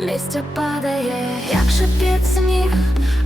Листя падає, як шипить сніг,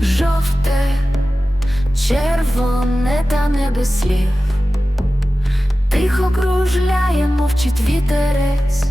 жовте, червоне та не. Тихо кружляє, мовчить вітерець,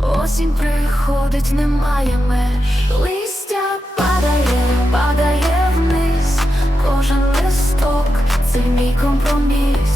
осінь приходить, немає меж. Листя падає, падає вниз, кожен листок це мій компроміс.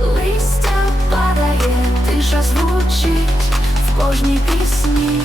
Листя падає, тиша звучить в кожній пісні,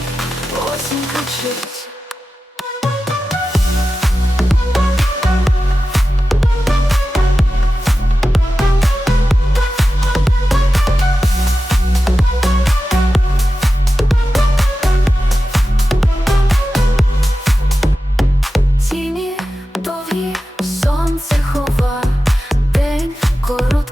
осінь кричить.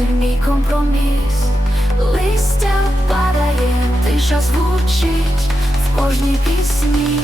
Це мій компроміс, листя падає, тиша звучить в кожній пісні,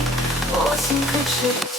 осінь кричить.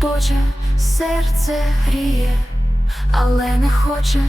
Шепоче, серце гріє, але не хоче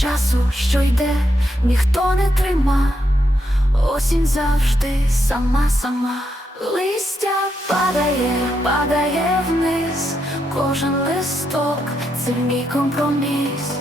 часу, що йде, ніхто не трима, осінь завжди сама, сама. Листя падає, падає вниз, кожен листок це мій компроміс.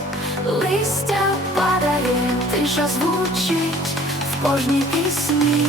Листя падає, тиша звучить в кожній пісні,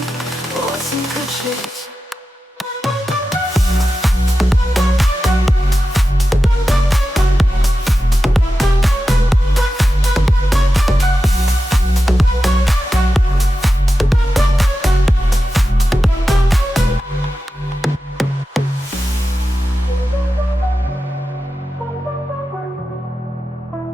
осінь кричить.